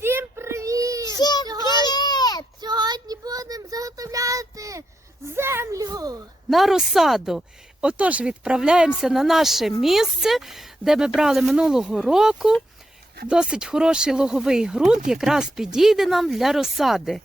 Всім привіт! Всім Сьогодні, привіт! сьогодні будемо заготовляти землю. на розсаду. Отож, відправляємося на наше місце, де ми брали минулого року. Досить хороший логовий ґрунт, якраз підійде нам для розсади.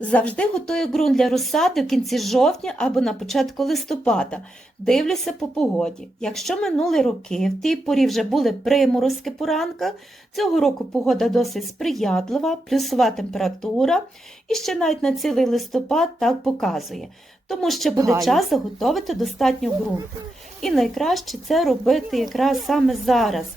Завжди готую ґрунт для розсади в кінці жовтня або на початку листопада. Дивлюся по погоді. Якщо минули роки в тій порі вже були приморозки по ранках, цього року погода досить сприятлива, плюсова температура, і ще навіть на цілий листопад так показує. Тому що буде Гаю. час заготовити достатньо ґрунту. І найкраще це робити якраз саме зараз,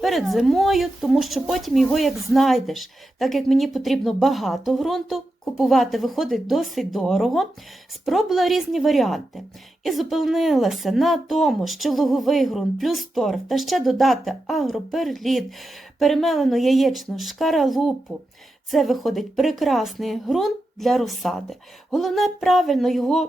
перед зимою, тому що потім його як знайдеш. Так як мені потрібно багато ґрунту, купувати виходить досить дорого. Спробувала різні варіанти і зупинилася на тому, що луговий ґрунт плюс торф та ще додати агроперліт, перемелену яєчну шкаралупу. Це виходить прекрасний ґрунт для розсади. Головне правильно його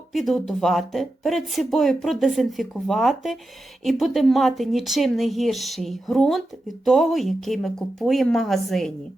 підготувати, перед собою продезінфікувати і будемо мати нічим не гірший ґрунт від того, який ми купуємо в магазині.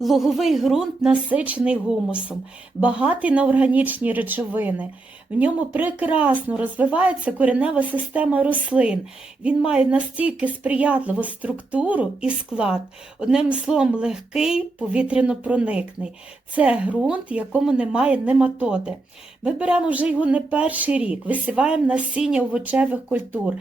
Луговий ґрунт насичений гумусом, багатий на органічні речовини. В ньому прекрасно розвивається коренева система рослин. Він має настільки сприятливу структуру і склад, одним словом, легкий, повітряно-проникний. Це ґрунт, якому немає нематоди. Ми беремо вже його не перший рік, висіваємо насіння овочевих культур.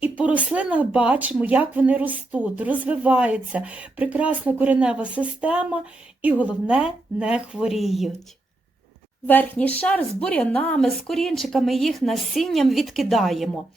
І по рослинах бачимо, як вони ростуть, розвиваються, прекрасна коренева система і головне не хворіють. Верхній шар з бур'янами, з корінчиками їх насінням відкидаємо.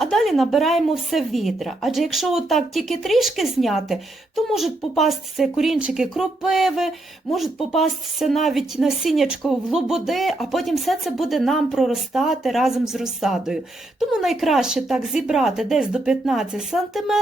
А далі набираємо все в відра. Адже якщо отак тільки трішки зняти, то можуть попастися корінчики кропиви, можуть попастися навіть насіннячко в лободи, а потім все це буде нам проростати разом з розсадою. Тому найкраще так зібрати десь до 15 см,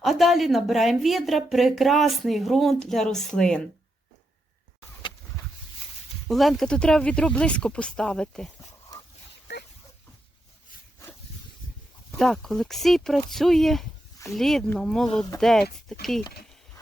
а далі набираємо відра, прекрасний ґрунт для рослин. Оленка, тут треба відро близько поставити. Так, Олексій працює плідно, молодець, такий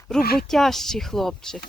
роботящий хлопчик.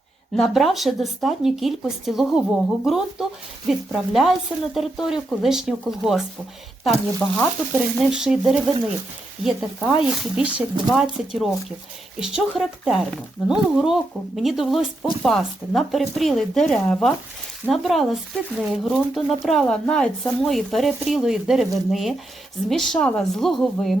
Набравши достатню кількості лугового ґрунту, відправляюся на територію колишнього колгоспу. Там є багато перегнившої деревини. Є така, які більше як 20 років. І що характерно, минулого року мені довелось попасти на перепрілі дерева, набрала з-під ґрунту, набрала навіть самої перепрілої деревини, змішала з луговим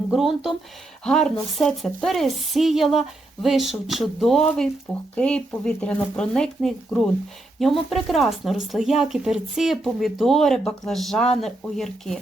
ґрунтом, гарно все це пересіяла. Вийшов чудовий, пухкий, повітряно-проникний ґрунт. В ньому прекрасно росли як і перці, помідори, баклажани, огірки.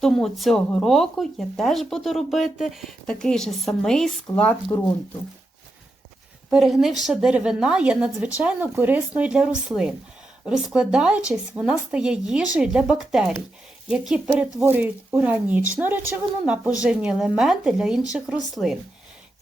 Тому цього року я теж буду робити такий же самий склад ґрунту. Перегнивша деревина є надзвичайно корисною для рослин. Розкладаючись, вона стає їжею для бактерій, які перетворюють органічну речовину на поживні елементи для інших рослин.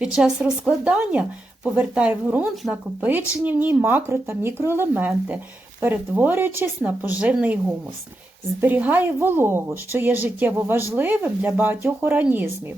Під час розкладання повертає в ґрунт накопичені в ній макро та мікроелементи, перетворюючись на поживний гумус. Зберігає вологу, що є життєво важливим для багатьох організмів.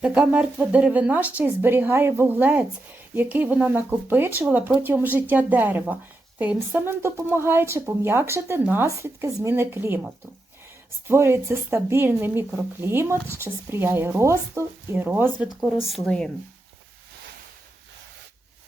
Така мертва деревина ще й зберігає вуглець, який вона накопичувала протягом життя дерева, тим самим допомагаючи пом'якшити наслідки зміни клімату. Створюється стабільний мікроклімат, що сприяє росту і розвитку рослин.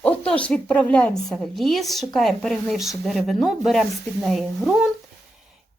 Отож, відправляємося в ліс, шукаємо перегнившу деревину, беремо з-під неї ґрунт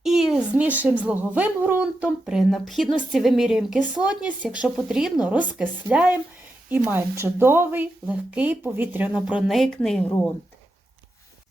і змішуємо з логовим ґрунтом. При необхідності вимірюємо кислотність, якщо потрібно, розкисляємо і маємо чудовий, легкий повітряно-проникний ґрунт.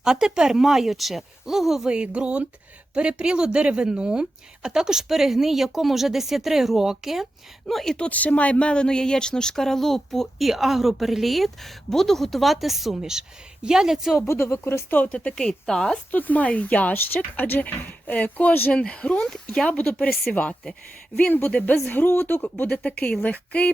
А тепер, маючи луговий ґрунт, перепрілу деревину, а також перегний, якому вже десь є 3 роки. Ну і тут ще має мелену яєчну шкаралупу і агроперліт, буду готувати суміш. Я для цього буду використовувати такий таз. Тут маю ящик, адже е, кожен ґрунт я буду пересівати. Він буде без грудок, буде такий легкий,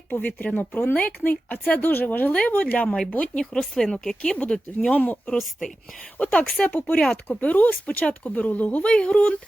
повітряно-проникний, а це дуже важливо для майбутніх рослинок, які будуть в ньому рости. Отак, все по порядку беру. Спочатку беру луговий ґрунт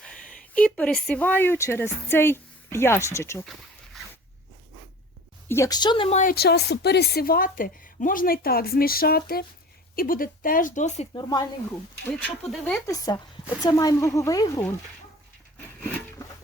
і пересіваю через цей ящичок. Якщо немає часу пересівати, можна і так змішати, і буде теж досить нормальний ґрунт. Бо якщо подивитися, оце маємо луговий ґрунт.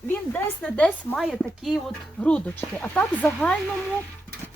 Він десь не десь має такі от грудочки, а так в загальному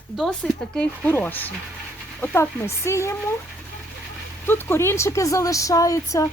досить такий хороший. Отак ми сіємо. Тут корінчики залишаються.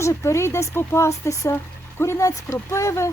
Може пирій десь попастися, корінець кропиви.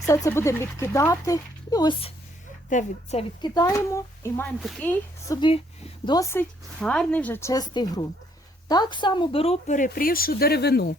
Все це будемо відкидати. І ось це відкидаємо і маємо такий собі досить гарний вже чистий ґрунт. Так само беру перепрівшу деревину.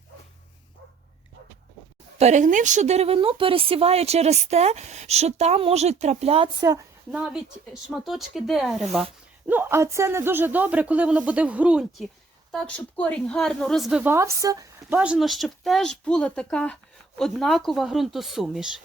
Перегнившу деревину пересіваю через те, що там можуть траплятися навіть шматочки дерева. Ну, а це не дуже добре, коли воно буде в ґрунті. Так, щоб корінь гарно розвивався, бажано, щоб теж була така однакова ґрунтосуміш.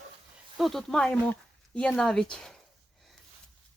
Ну, тут маємо, є навіть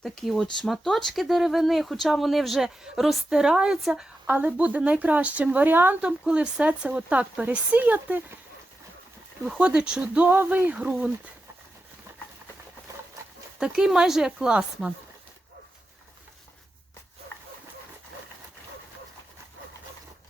такі от шматочки деревини, хоча вони вже розтираються, але буде найкращим варіантом, коли все це отак пересіяти. Виходить чудовий ґрунт. Такий майже як ласман.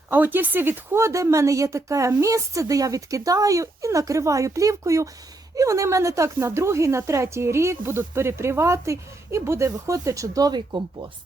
А оті всі відходи, в мене є таке місце, де я відкидаю і накриваю плівкою. І вони в мене так на другий, на третій рік будуть перепрівати і буде виходити чудовий компост.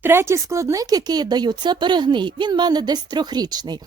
Третій складник, який я даю, це перегній. Він в мене десь трьохрічний.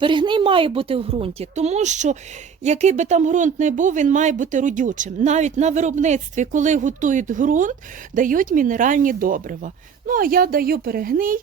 Перегній має бути в ґрунті, тому що який би там ґрунт не був, він має бути родючим. Навіть на виробництві, коли готують ґрунт, дають мінеральні добрива. Ну а я даю перегній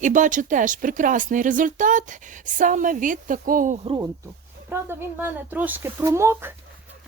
і бачу теж прекрасний результат саме від такого ґрунту. Правда, він в мене трошки промок,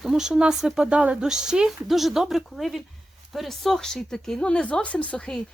тому що в нас випадали дощі. Дуже добре, коли він пересохший такий. Ну, не зовсім сухий,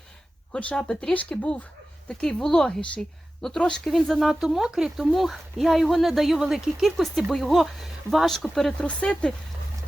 хоча б трішки був такий вологіший. Ну, трошки він занадто мокрий, тому я його не даю великій кількості, бо його важко перетрусити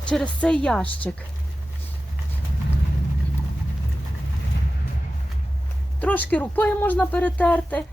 через цей ящик. Трошки рукою можна перетерти.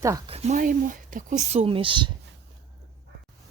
Так, маємо таку суміш.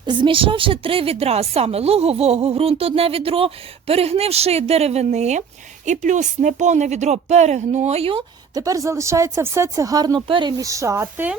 Змішавши три відра саме лугового ґрунту одне відро, перегнивши деревини і плюс неповне відро перегною, тепер залишається все це гарно перемішати.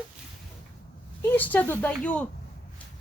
І ще додаю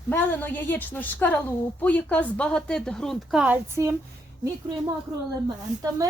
мелену яєчну шкаралупу, яка збагатить ґрунт кальцієм, мікро і макроелементами.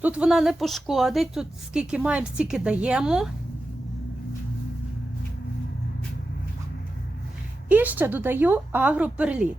Тут вона не пошкодить, тут скільки маємо, стільки даємо. І ще додаю агроперліт.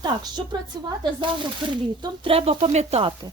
Так, щоб працювати з агроперлітом, треба пам'ятати,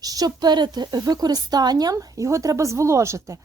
що перед використанням його треба зволожити.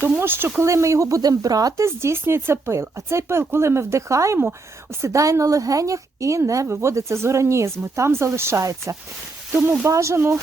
Тому що коли ми його будемо брати, здійснюється пил. А цей пил, коли ми вдихаємо, осідає на легенях і не виводиться з організму, там залишається. Тому бажано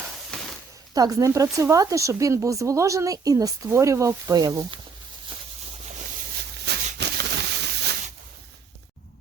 так з ним працювати, щоб він був зволожений і не створював пилу.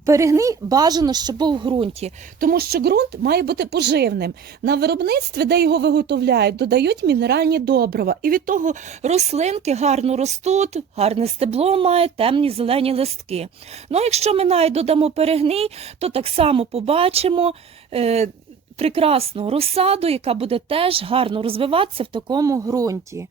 Перегній бажано, щоб був в ґрунті, тому що ґрунт має бути поживним. На виробництві, де його виготовляють, додають мінеральні добрива. І від того рослинки гарно ростуть, гарне стебло має, темні зелені листки. Ну, якщо ми навіть додамо перегній, то так само побачимо е, прекрасну розсаду, яка буде теж гарно розвиватися в такому ґрунті.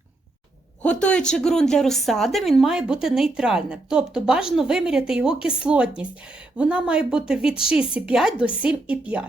Готуючи ґрунт для розсади, він має бути нейтральним, тобто бажано виміряти його кислотність. Вона має бути від 6,5 до 7,5.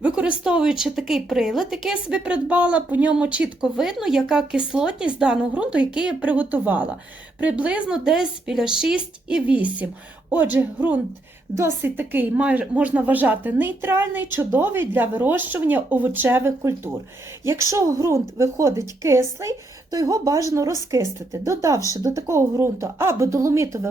Використовуючи такий прилад, який я собі придбала, по ньому чітко видно, яка кислотність даного ґрунту, який я приготувала. Приблизно десь біля 6,8. Отже, ґрунт досить такий можна вважати нейтральний, чудовий для вирощування овочевих культур. Якщо ґрунт виходить кислий, то його бажано розкислити, додавши до такого ґрунту або доломітове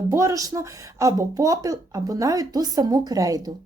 борошно, або попіл, або навіть ту саму крейду.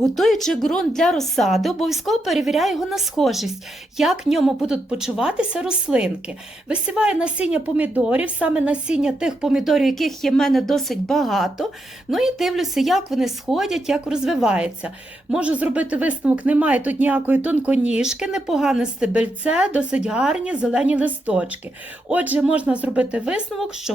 Готуючи ґрунт для розсади, обов'язково перевіряю його на схожість, як в ньому будуть почуватися рослинки. Висіваю насіння помідорів, саме насіння тих помідорів, яких є в мене досить багато. Ну і дивлюся, як вони сходять, як розвиваються. Можу зробити висновок, немає тут ніякої тонконіжки, непогане стебельце, досить гарні зелені листочки. Отже, можна зробити висновок, що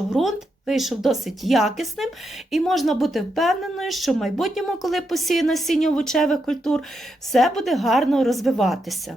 ґрунт вийшов досить якісним, і можна бути впевненою, що в майбутньому, коли посіє насіння овочевих культур, все буде гарно розвиватися.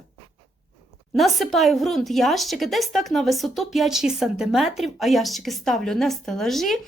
Насипаю в ґрунт ящики десь так на висоту 5-6 см, а ящики ставлю на стелажі,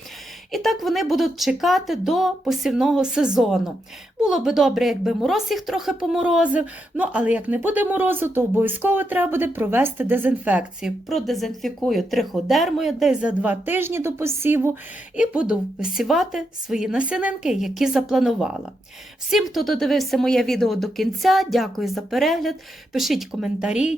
і так вони будуть чекати до посівного сезону. Було би добре, якби мороз їх трохи поморозив, ну але як не буде морозу, то обов'язково треба буде провести дезінфекцію. Продезінфікую триходермою десь за 2 тижні до посіву і буду висівати свої насінинки, які запланувала. Всім, хто додивився моє відео до кінця, дякую за перегляд. Пишіть коментарі,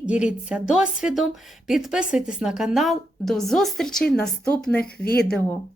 діліться досвідом, підписуйтесь на канал. До зустрічі в наступних відео.